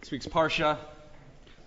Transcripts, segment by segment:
This week's Parsha,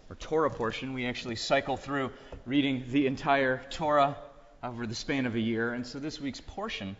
or Torah portion, we actually cycle through reading the entire Torah over the span of a year. And so this week's portion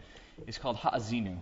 is called Ha'azinu.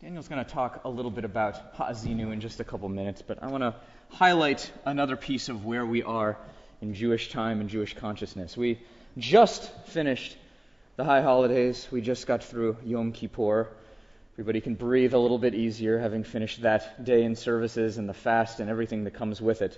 Daniel's going to talk a little bit about Ha'azinu in just a couple minutes, but I want to highlight another piece of where we are in Jewish time and Jewish consciousness. We just finished the high holidays. We just got through Yom Kippur. Everybody can breathe a little bit easier having finished that day in services and the fast and everything that comes with it.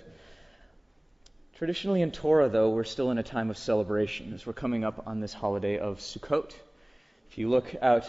Traditionally in Torah, though, we're still in a time of celebration as we're coming up on this holiday of Sukkot. If you look out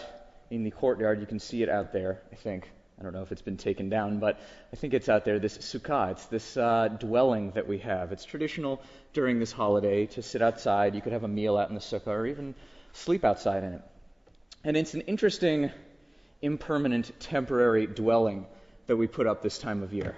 in the courtyard, you can see it out there, I think. I don't know if it's been taken down, but I think it's out there, this sukkah. It's this uh, dwelling that we have. It's traditional during this holiday to sit outside. You could have a meal out in the sukkah or even sleep outside in it. And it's an interesting impermanent, temporary dwelling that we put up this time of year.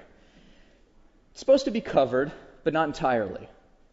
It's supposed to be covered, but not entirely.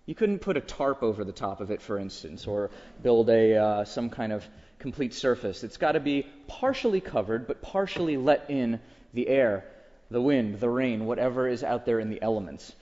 You couldn't put a tarp over the top of it, for instance, or build a uh, some kind of complete surface. It's got to be partially covered, but partially let in the air, the wind, the rain, whatever is out there in the elements.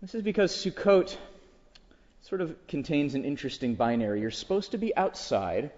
This is because Sukkot sort of contains an interesting binary. You're supposed to be outside,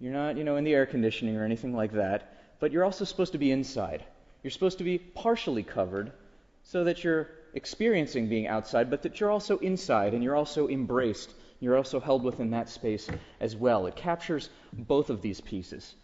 you're not, you know, in the air conditioning or anything like that, but you're also supposed to be inside. You're supposed to be partially covered so that you're experiencing being outside, but that you're also inside and you're also embraced. You're also held within that space as well. It captures both of these pieces.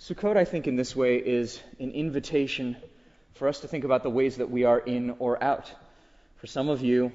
Sukkot, I think, in this way is an invitation for us to think about the ways that we are in or out. For some of you,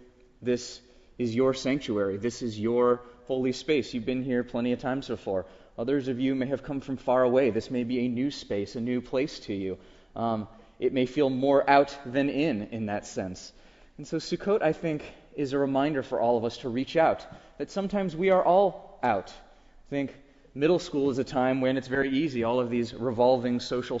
this is your sanctuary. This is your holy space. You've been here plenty of times before. Others of you may have come from far away. This may be a new space, a new place to you. Um, it may feel more out than in, in that sense. And so Sukkot, I think, is a reminder for all of us to reach out, that sometimes we are all out. I think middle school is a time when it's very easy, all of these revolving social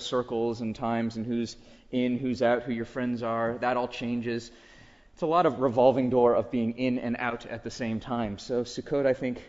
circles and times and who's in, who's out, who your friends are, that all changes. It's a lot of revolving door of being in and out at the same time. So Sukkot, I think,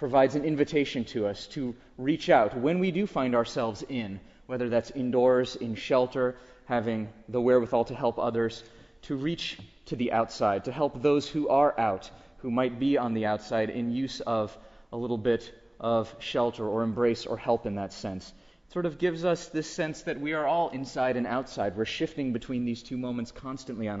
provides an invitation to us to reach out when we do find ourselves in, whether that's indoors, in shelter, having the wherewithal to help others, to reach to the outside, to help those who are out, who might be on the outside, in use of a little bit of shelter or embrace or help in that sense. It sort of gives us this sense that we are all inside and outside. We're shifting between these two moments constantly on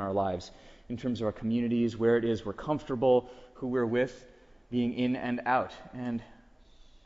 our lives in terms of our communities, where it is we're comfortable, who we're with, being in and out. And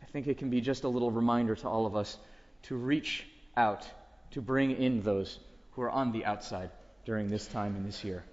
I think it can be just a little reminder to all of us to reach out, to bring in those who are on the outside during this time in this year.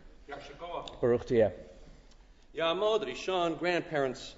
Baruch Yamod Rishon, grandparents